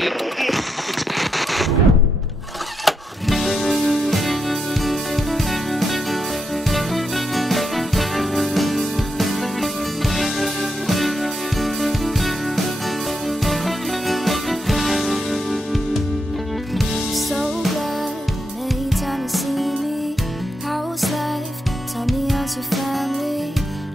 Gracias.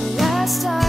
the last time.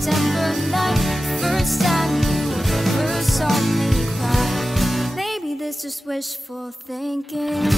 September night First time you ever saw me cry Maybe this just wishful thinking.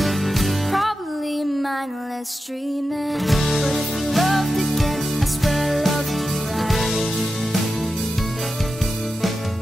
Probably mindless dreaming. But if you loved again, I swear I love you right.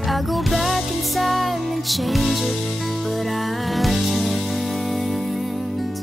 I go back in time and change it But I can't.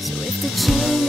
So if the change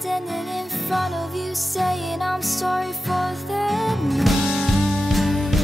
standing in front of you saying I'm sorry for the night.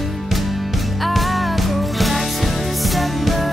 I go back to December.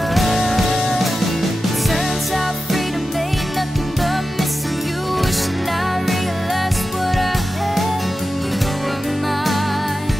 Turns out freedom ain't nothing but missing you. Wishing I realized what I had You were mine.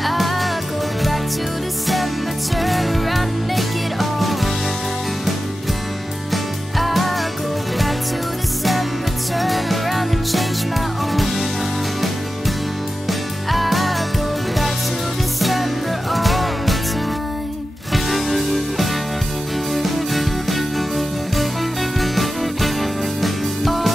I go back to December.